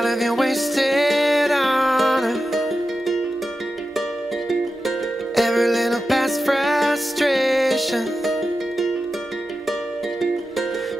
Tired of your wasted honor. Every little past frustration.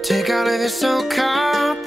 Take all of your so-called.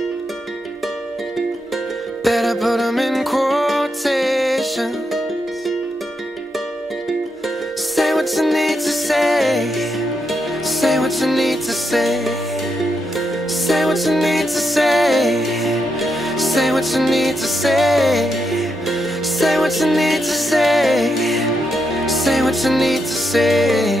what you need to say.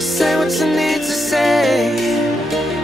Say what you need to say.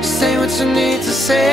Say what you need to say.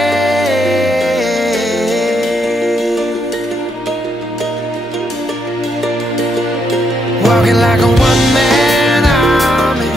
Walking like a one man army.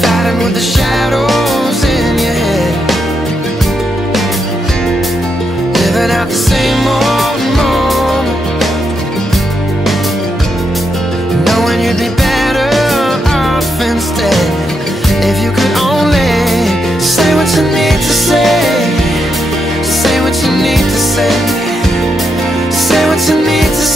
Fighting with the shadows in your head. Living out the same.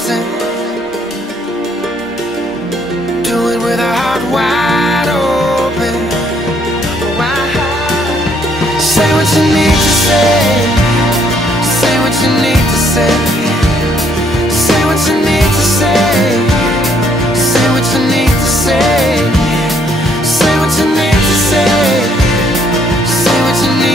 frozen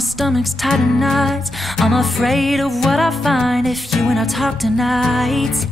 stomach's tight in knots. I'm afraid of what I find if you and I talk tonight.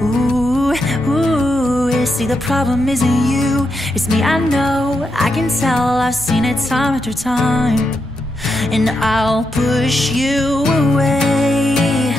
Ooh, ooh, see, the problem isn't you, it's me, I know. I can tell, I've seen it time after time. And I'll push you away.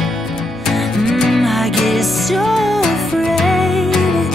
Mm, I get so afraid.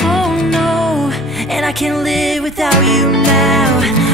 Oh no, and I can't live without you now.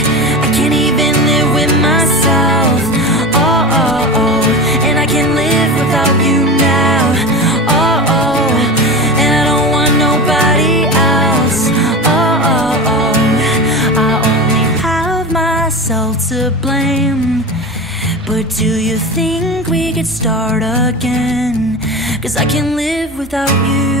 But do you think we could start again? Cause I can't live without you.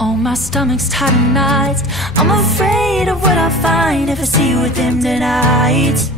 Oh, my stomach's tight knots. I'm afraid of what I'll find if I see you with him tonight.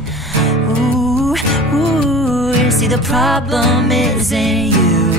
Ooh, ooh, see, the problem isn't you.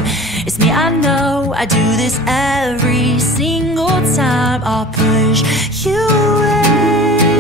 It's me, I know. I do this every single time. I'll push you away.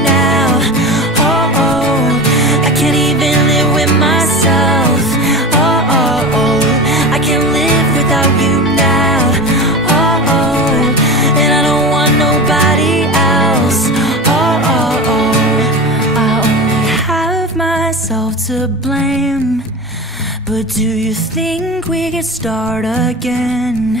Do you think we could start again?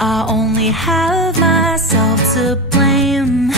I only have myself to blame.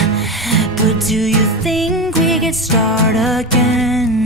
But do you think we could start again?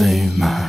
Man my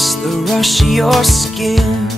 miss the rush of your skin.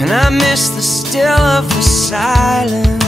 And I miss the still of the silence.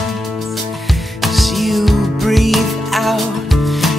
As you breathe out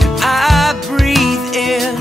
and I breathe in.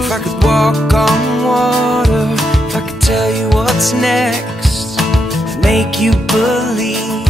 If I could walk on water If I could tell you what's next Make you believe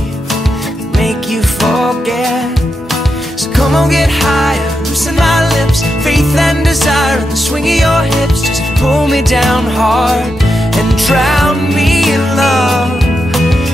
make you forget. So come on, get higher, loosen my lips, faith and desire, swing of your hips just pull me down hard and drown me in love.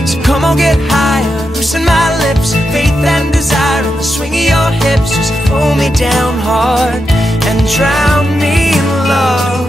So come on, get higher, loosen my lips, faith and desire, and the swing of your hips just pull me down hard and drown me in love.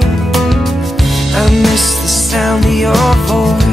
I miss the sound of your voice.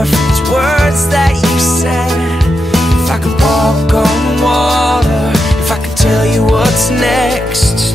Perfect words that you said. If I could walk on water If I could tell you what's next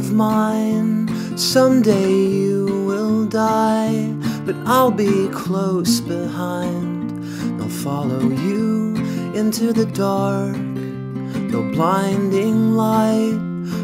of mine, someday you will die, but I'll be close behind. They'll follow you into the dark, no blinding light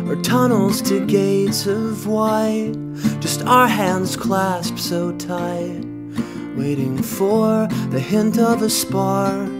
or tunnels to gates of white. Just our hands clasped so tight, waiting for the hint of a spark.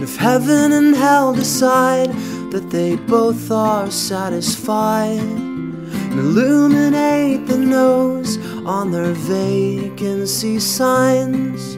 If heaven and hell decide that they both are satisfied, and illuminate the no's on their vacancy signs.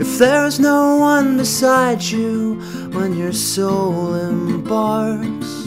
If there's no one beside you when your soul embarks,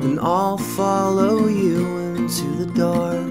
then I'll follow you into the dark.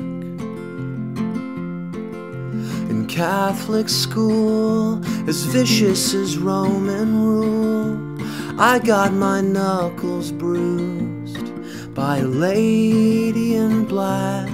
In Catholic school, as vicious as Roman rule, I got my knuckles bruised by a lady in black.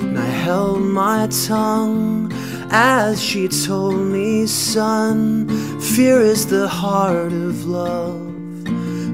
And I held my tongue as she told me, son, fear is the heart of love.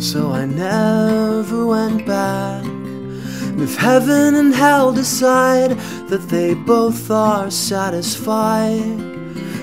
So I never went back. And if heaven and hell decide that they both are satisfied,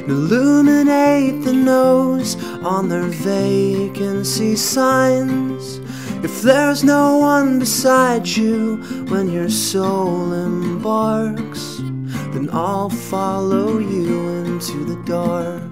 illuminate the no's on their vacancy signs. If there's no one beside you when your soul embarks, then I'll follow you into the dark.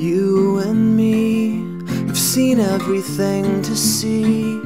You and me have seen everything to see,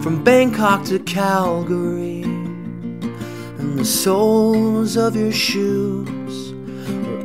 from Bangkok to Calgary and the soles of your shoes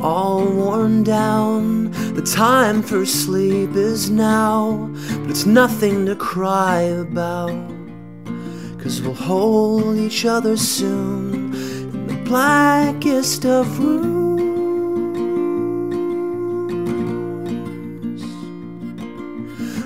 all worn down. The time for sleep is now, but it's nothing to cry about. Cause we'll hold each other soon in the blackest of rooms.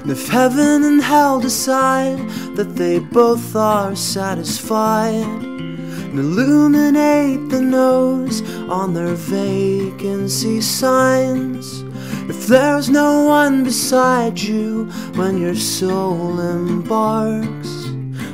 And if heaven and hell decide that they both are satisfied, and illuminate the no's on their vacancy signs. If there's no one beside you when your soul embarks,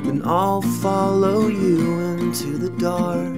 then I'll follow you into the dark.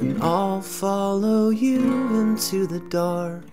And I'll follow you into the dark.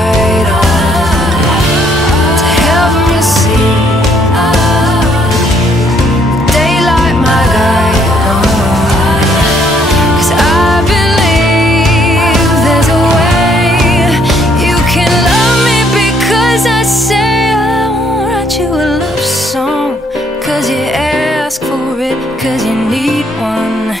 I say I won't write you a love song. Cause you ask for it, cause you need one.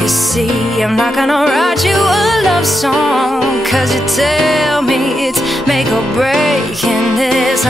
You see, I'm not gonna write you a love song. Cause you tell me it's make or break in this